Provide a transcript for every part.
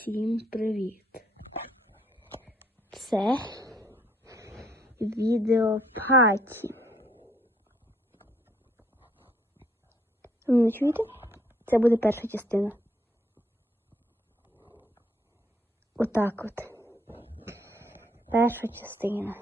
Всім привіт! Це відео паті. Ви мене чуєте? Це буде перша частина. Отак от. Перша частина.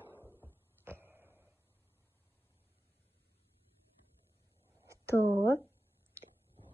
То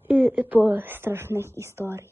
і, і по страшних історій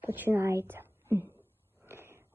починається.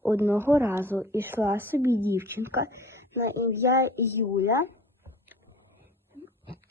Одного разу йшла собі дівчинка на ім'я Юля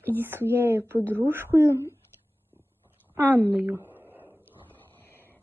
зі своєю подружкою Анною.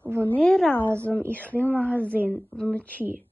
Вони разом йшли в магазин вночі.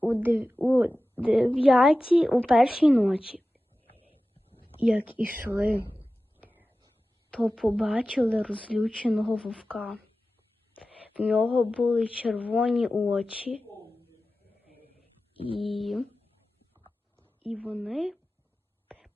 У, дев... у дев'ятій, у першій ночі. Як ішли, то побачили розлюченого вовка. В нього були червоні очі, і, і вони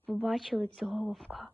побачили цього вовка.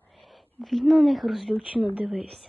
Він на них розлючено дивився.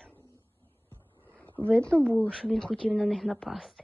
Видно було, що він хотів на них напасти,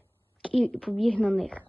і побіг на них.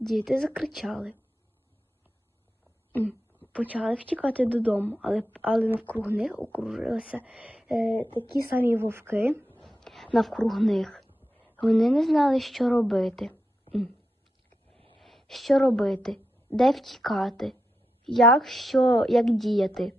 Діти закричали. Почали втікати додому, але, але навкруг них окружилися е, такі самі вовки навкруг них. Вони не знали, що робити. Що робити, де втікати, як, що, як діяти.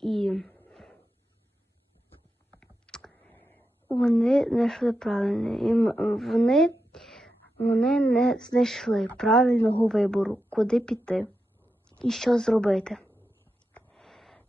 І вони знайшли правильне. І вони, вони не знайшли правильного вибору, куди піти і що зробити.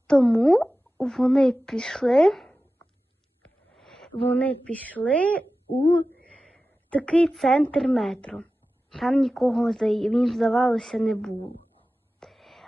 Тому вони пішли, вони пішли у такий центр метро. Там нікого їм здавалося не було.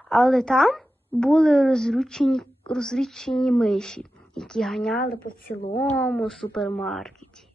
Але там були розручені, розрічені миші, які ганяли по цілому супермаркеті.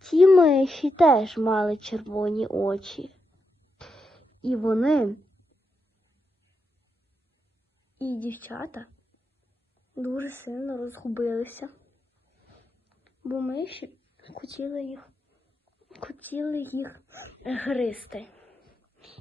Ті миші теж мали червоні очі. І вони, і дівчата дуже сильно розгубилися, бо миші хотіли їх, хотіли їх гризти.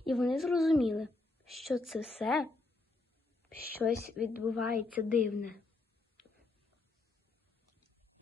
І вони зрозуміли, що це все щось відбувається дивне.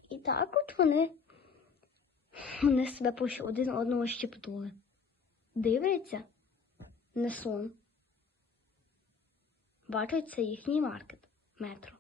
І так от вони, вони себе пош- один одного щепнули. Дивляться на сон. Бачать це їхній маркет, метро.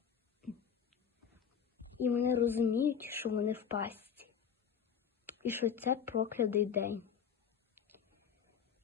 І вони розуміють, що вони в пастці. І що це проклятий день.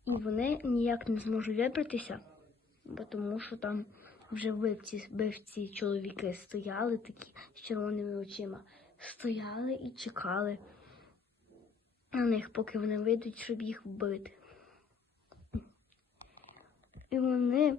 І вони ніяк не зможуть вибратися, бо тому що там вже вбивці, вбивці чоловіки стояли такі з червоними очима, стояли і чекали на них, поки вони вийдуть, щоб їх вбити. І вони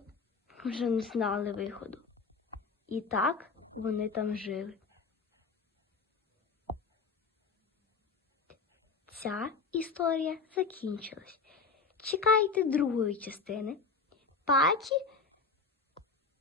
вже не знали виходу. І так вони там жили. Ця історія закінчилась. Чекайте другої частини. Паті,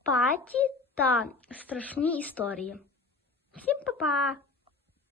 паті та страшні історії. Всім па-па!